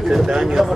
70 años.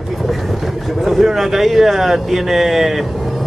Sufrió una caída, tiene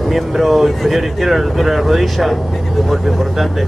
miembro inferior izquierdo a la altura de la rodilla, un golpe importante.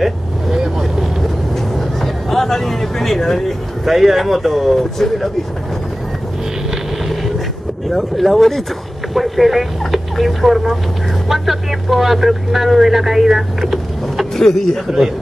¿Eh? Ah. Caída de moto. El abuelito. Pues tele, informo. ¿Cuánto tiempo aproximado de la caída? Tres días. Tres, días.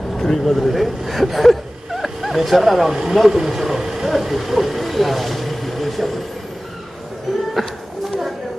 Me encerraron, un auto me encerró.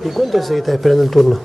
¿Y cuánto hace que está esperando el turno?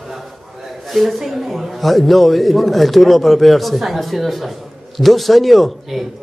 De las seis y media. Ah, no, el, el turno para operarse. Hace dos años. ¿Dos años? Sí.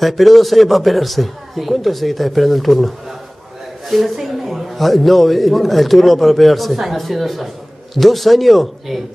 Ah, esperó dos años para operarse. ¿Y cuánto hace que está esperando el turno? De las seis y media. Ah, no, el, el turno para operarse. Hace dos años. ¿Dos años? Sí.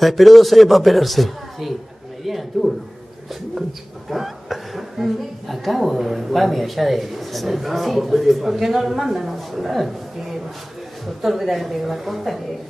Ah, esperó dos años para operarse. Sí. Me dieron turno. Acá o en Pami, allá de Santa Sí, porque no lo mandan a otro lado, porque el doctor de la, de la costa que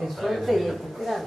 que suelte y hay que esperar.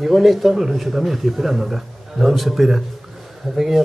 ¿Y vos, Néstor? Bueno, yo también estoy esperando acá. La dulce espera.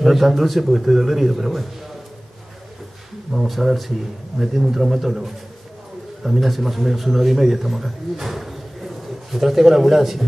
No tan dulce porque estoy dolorido, pero bueno. Vamos a ver si me atiende un traumatólogo. También hace más o menos una hora y media estamos acá. Entraste con la ambulancia.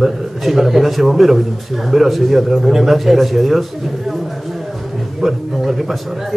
Sí, con la ambulancia de bomberos vinimos. El bombero accedió a traerme una ambulancia, gracias a Dios. Eh, Bueno, vamos a ver qué pasa ahora.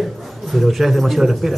Pero ya es demasiada la espera.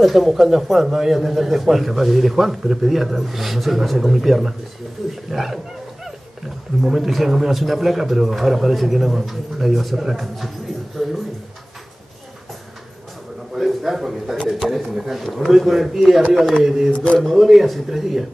Le están buscando a Juan, va a venir a atenderte Juan, Juan. capaz que diré Juan, pero es pediatra. No sé qué va a hacer con mi pierna. Claro. En un momento dijeron que me iba a hacer una placa, pero ahora parece que no, nadie va a hacer placa. No sé. Estoy con el pie arriba de, de dos almohadones hace tres días,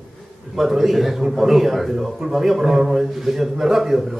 cuatro días, un culpa mía, pero culpa mía por no haber venido a atender rápido, pero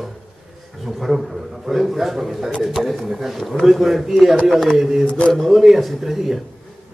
Es un farol, pero no puedes estar porque tenés semejante estoy con el pie arriba de, de dos almohadones hace tres días,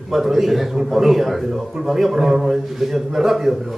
cuatro días, un culpa mía, pero culpa mía por no haber venido a atender rápido, pero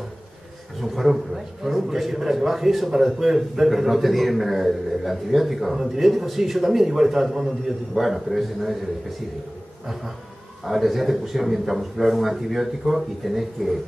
Es un farol, pero, bueno, que hay que esperar a que baje eso para después ver pero que no te dieron el, el antibiótico. ¿Con antibióticos? Sí, yo también igual estaba tomando antibióticos. Bueno, pero ese no es el específico. Ajá. Ahora ya te pusieron intramuscular un antibiótico y tenés que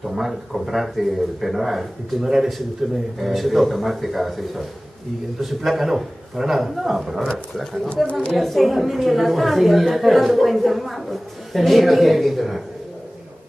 tomar, comprarte el penoral, El temoral ese que usted me, me eh, recetó. tomarte cada seis horas. Y entonces placa no, para nada. No, pero ahora placa no. Perdón, las seis y media de la tarde, tarde. esperando para internarlo. ¿Quién lo tiene que internar?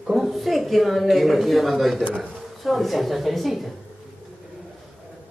¿Cómo? No sé quién lo ¿Quién, le lo mandó a internar? Son. De Santa Teresita.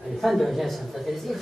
Alejandro allá de Santa Teresita.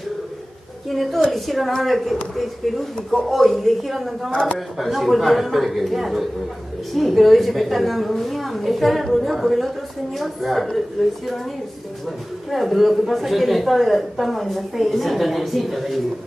Tiene todo, le hicieron ahora que, que es quirúrgico hoy, le dijeron de Ah, pero no volvieron más. que... Claro. eh, Sí, pero dice que están en reunión. Están en reunión porque el otro señor Claro. lo, lo hicieron irse. Claro, pero lo que pasa es que él está de- estamos en las seis y De Santa media. Teresita venimos.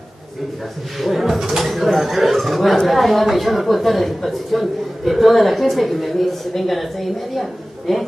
Bueno, bueno, yo no puedo estar a disposición de toda la gente que me dice vengan a las seis y media. ¿eh?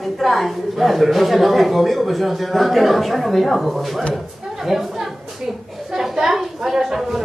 Me traen. Claro, Pero no se no enoje sé. conmigo, pues yo no tengo No, nada no, yo no me enojo con usted. ¿eh? ¿Ya está? Ahora ya no lo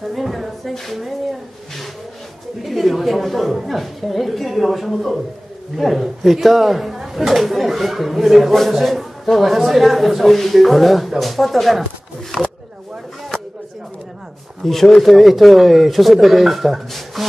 También a las seis y media. ¿Y quiere que nos vayamos todos? No, yo, ¿No ¿eh? quiere que nos vayamos todos? Claro. Está. ¿Qué vas a hacer? Todo va a ¿Vas a ser. hacer? No sabés ni qué- Hola. Foto acá no. La guardia y yo, este, esto, eh, yo soy periodista.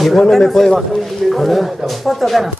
Y vos no me podés bajar. Foto acá no.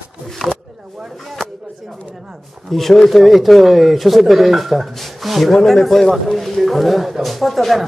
Y yo, este, esto, eh, yo soy periodista. Y vos no me podés bajar. Foto acá no.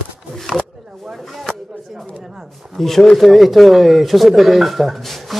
Y yo, este, esto, eh, yo soy periodista.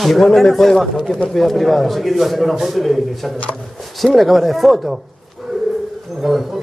Y vos no me podés bajar, que es propiedad privada. No sé quién iba a sacar una foto y le, le saca la cámara. Sí, una cámara de foto.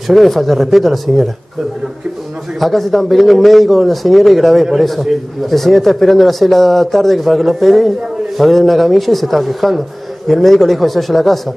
Yo no le falta respeto a la señora. Pero, ¿qué- no sé qué- Acá se estaban peleando un médico con la señora y grabé por eso. El señor está esperando a las 6 de la tarde para que lo operen, para que le den una camilla y se estaba quejando. Y el médico le dijo que se vaya a la casa.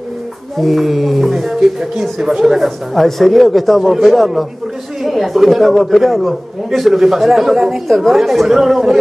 Y ¿Qué- ¿A quién se vaya a la casa? al señor que estaba por operarlo. ¿Por qué sí? Porque Estaba por operarlo. Eso es lo que pasa. Pará, pará. Néstor,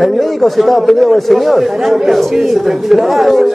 El médico se estaba peleando con el señor.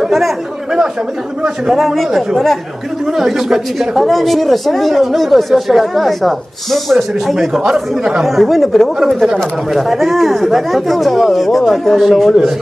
Pará. Me dijo que me vaya, me dijo que me vaya, Pará, Néstor, yo. pará. Que no tengo nada, yo soy aquí, carajo. Pará, Sí, Néstor, recién pará. vino el médico que se vaya a la casa. No puede hacer eso un médico. Ahora prende la cámara. Y bueno, pero vos metés la cámara. Pará, pará, Está todo grabado, vos vas a quedar una boluda. Yo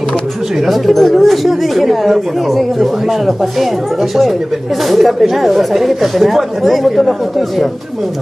¿Qué boludo? Yo no te dije nada. Sí, sé que se filmaron los pacientes, no puede. Eso peleando. Penado, vos sabés que está penado. Vamos a la justicia.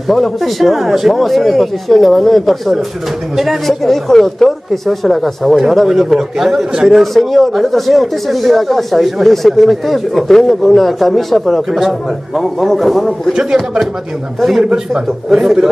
Vamos a la justicia. Vaya, Vamos, vamos a hacer una exposición, la abandono en persona. Sé que le dijo el doctor que se vaya a la casa. Bueno, ahora venís vos. Pero el señor, el otro señor, usted se tiene que ir a la casa. Y le dice, pero me estoy esperando por una camilla para operar. Vamos, vamos a calmarnos porque Yo estoy acá para que me atiendan. Y principal. Perfecto,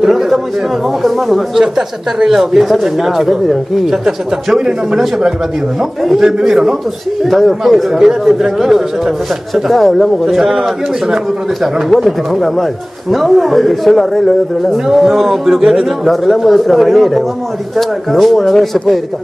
pero estamos diciendo, vamos a calmarnos. Ya está, ya está arreglado. Está arreglado, quédate tranquilo. Ya está, ya está. Yo vine en ambulancia para que me atiendan, ¿no? Ustedes me vieron, ¿no? Está de urgencia. Quédate tranquilo que ya está, ya está. Ya está, hablamos con que no que ¿no? Igual no te ponga mal. No, Porque yo lo arreglo de otro lado. no, pero quédate tranquilo. Lo arreglamos de otra manera. igual. Vamos a gritar acá. No, no se puede gritar.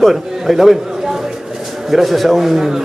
Bueno, ahí la ven. Gracias a un,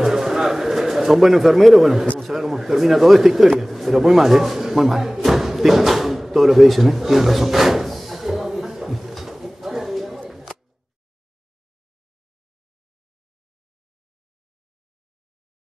a un buen enfermero, bueno, vamos a ver cómo termina toda esta historia. Pero muy mal, ¿eh? Muy mal. Razón todo lo que dicen, ¿eh? Tienen razón.